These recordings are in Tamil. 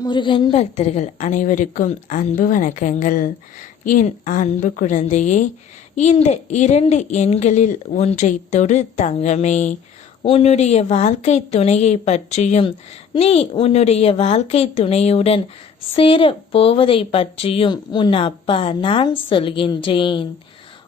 முருகன் பக்தர்கள் அனைவருக்கும் அன்பு வணக்கங்கள். என் அன்பு குழந்தையே இந்த இரண்டு எண்களில் ஒன்றை தொடு தங்கமே. உன்னுடைய வாழ்க்கை துணையை பற்றியும் நீ உன்னுடைய வாழ்க்கை துணையுடன் சேரப் போவதை பற்றியும் உன் அப்பா நான் சொல்கின்றேன்.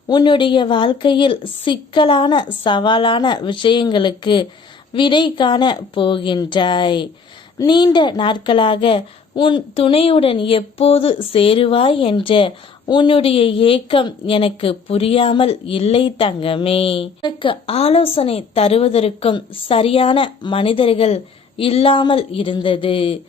உன்னுடைய வாழ்க்கையில் சிக்கலான சவாலான விஷயங்களுக்கு விடை காண போகின்றாய். நீண்ட நாட்களாக உன் துணையுடன் எப்போது சேருவாய் என்ற உன்னுடைய ஏக்கம் எனக்கு புரியாமல் இல்லை தங்கமே. உனக்கு ஆலோசனை தருவதற்கும் சரியான மனிதர்கள் இல்லாமல் இருந்தது.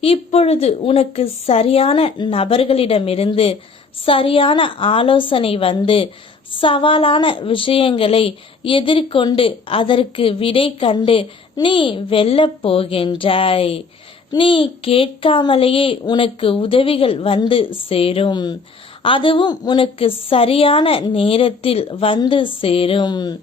இப்பொழுது உனக்கு சரியான நபர்களிடமிருந்து சரியான ஆலோசனை வந்து சவாலான விஷயங்களை எதிர்கொண்டு அதற்கு விடை கண்டு நீ வெல்லப் போகின்றாய். நீ கேட்காமலேயே உனக்கு உதவிகள் வந்து சேரும். அதுவும் உனக்கு சரியான நேரத்தில் வந்து சேரும்.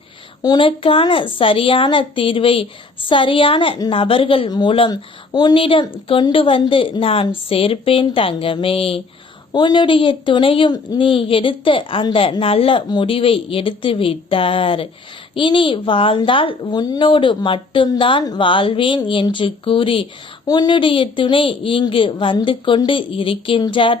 உனக்கான சரியான தீர்வை சரியான நபர்கள் மூலம் உன்னிடம் கொண்டு வந்து நான் சேர்ப்பேன் தங்கமே. உன்னுடைய துணையும் நீ எடுத்த அந்த நல்ல முடிவை எடுத்து விட்டார். இனி வாழ்ந்தால் உன்னோடு மட்டும்தான் வாழ்வேன் என்று கூறி உன்னுடைய துணை இங்கு வந்து கொண்டு இருக்கின்றார்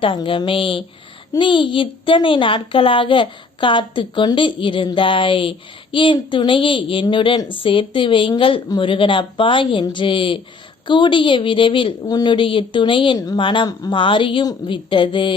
தங்கமே. நீ இத்தனை நாட்களாக காத்து கொண்டு இருந்தாய். என் துணையை என்னுடன் சேர்த்து வைங்கள் முருகனப்பா என்று. கூடிய விரைவில் உன்னுடைய துணையின் மனம் மாறியும் விட்டது.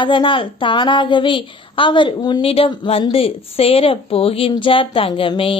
அதனால் தானாகவே அவர் உன்னிடம் வந்து சேரப் போகின்றார் தங்கமே.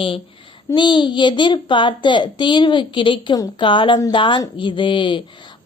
நீ எதிர்பார்த்த தீர்வு கிடைக்கும் காலம்தான் இது.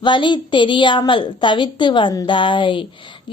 வழி தெரியாமல் தவித்து வந்தாய்.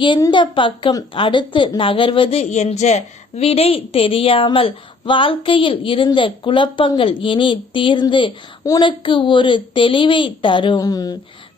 எந்த பக்கம் அடுத்து நகர்வது என்ற விடை தெரியாமல் வாழ்க்கையில் இருந்த குழப்பங்கள் இனி தீர்ந்து உனக்கு ஒரு தெளிவை தரும்.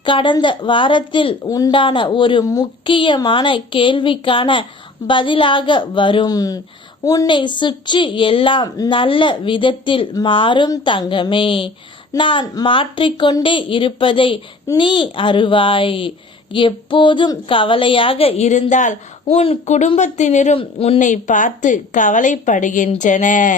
கடந்த வாரத்தில் உண்டான ஒரு முக்கியமான கேள்விக்கான பதிலாக வரும். உன்னை சுற்றி எல்லாம் நல்ல விதத்தில் மாறும் தங்கமே. நான் மாற்றிக்கொண்டே இருப்பதை நீ அருவாய். எப்போதும் கவலையாக இருந்தால் உன் குடும்பத்தினரும் உன்னை பார்த்து கவலைப்படுகின்றன.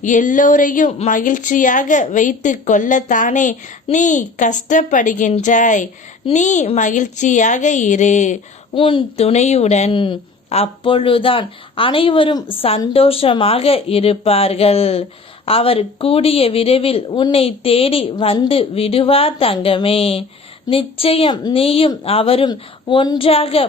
எல்லோரையும் மகிழ்ச்சியாக வைத்து கொள்ளத்தானே நீ கஷ்டப்படுகின்றாய். நீ மகிழ்ச்சியாக இரு உன் துணையுடன். அப்பொழுதுதான் அனைவரும் சந்தோஷமாக இருப்பார்கள். அவர் கூடிய விரைவில் உன்னை தேடி வந்து விடுவார் தங்கமே. நிச்சயம் நீயும் அவரும் ஒன்றாக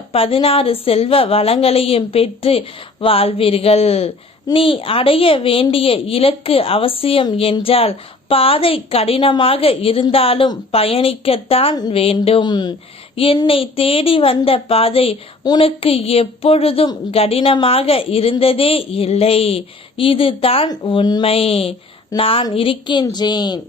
பதினாறு செல்வ வளங்களையும் பெற்று வாழ்வீர்கள். நீ அடைய வேண்டிய இலக்கு அவசியம் என்றால் பாதை கடினமாக இருந்தாலும் பயணிக்கத்தான் வேண்டும். என்னை தேடி வந்த பாதை உனக்கு எப்பொழுதும் கடினமாக இருந்ததே இல்லை. இதுதான் உண்மை. நான் இருக்கின்றேன்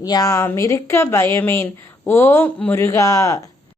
யாம் இருக்க பயமேன். ஓ முருகா.